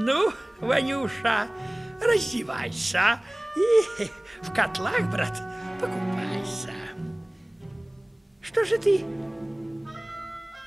Ну, Ванюша, раздевайся и в котлах, брат, покупайся. Что же ты,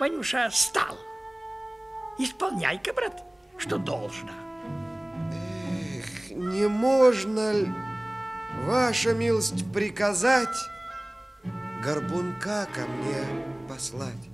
Ванюша, стал? Исполняй-ка, брат, что должно. Эх, не можно ли, ваша милость, приказать горбунка ко мне послать?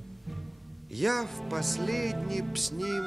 Я в последний с ним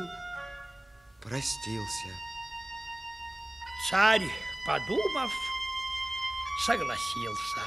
простился. Царь, подумав, согласился.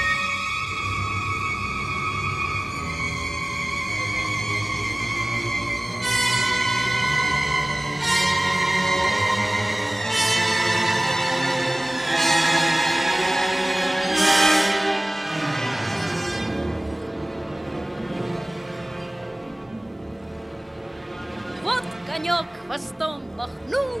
Конек хвостом махнул,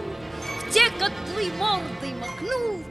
В те котлы мордой макнул,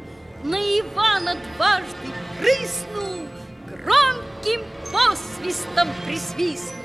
На Ивана дважды прыснул, Громким посвистом присвистнул.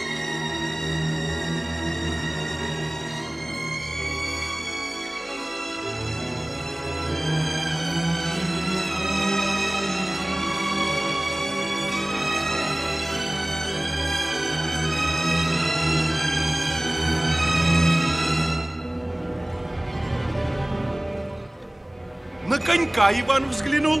Конька Иван взглянул.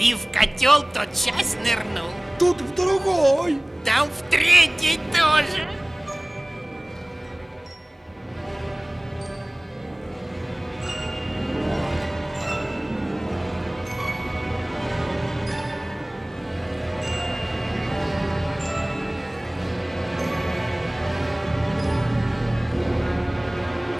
И в котел тотчас нырнул. Тут в другой. Там в третий тоже.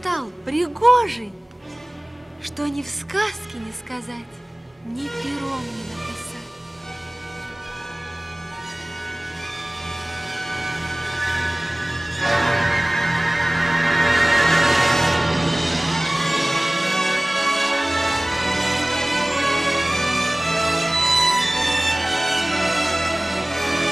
Стал пригожий, что ни в сказке не сказать, ни пером не написать.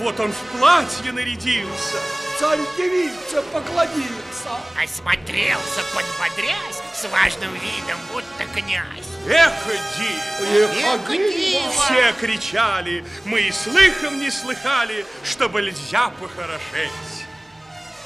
Вот он в платье нарядился. Царь-девица поклонился. Осмотрелся, подбодрясь, с важным видом, будто князь. Эх, диво! Эх, диво! Все кричали, мы и слыхом не слыхали, чтобы нельзя похорошеть.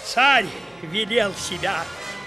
Царь велел себя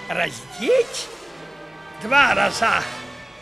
раздеть, два раза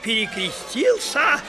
перекрестился,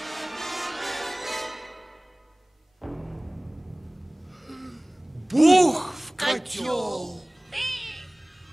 Бух в котел!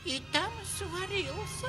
И там сварился.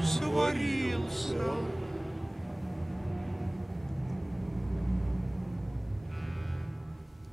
Сварился.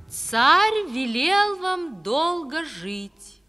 Царь велел вам долго жить.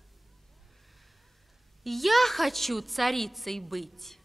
Я хочу царицей быть.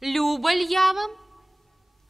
Люба ль я вам?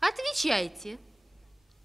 Отвечайте.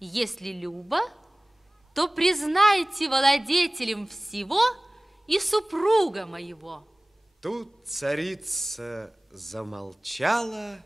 Если Люба, то признайте владетелем всего и супруга моего. Тут царица замолчала,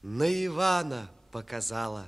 на Ивана показала.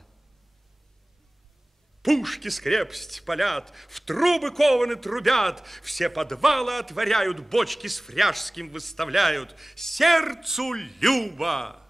Пушки с крепости палят, в трубы кованы трубят, все подвалы отворяют, бочки с фряжским выставляют. Сердцу Люба!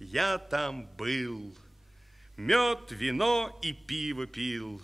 Я там был, Мед, вино и пиво пил.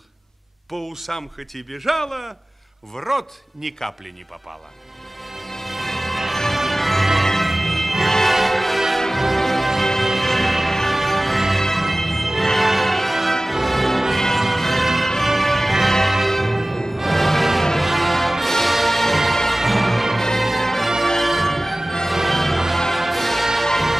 По усам хоть и бежала, в рот ни капли не попала.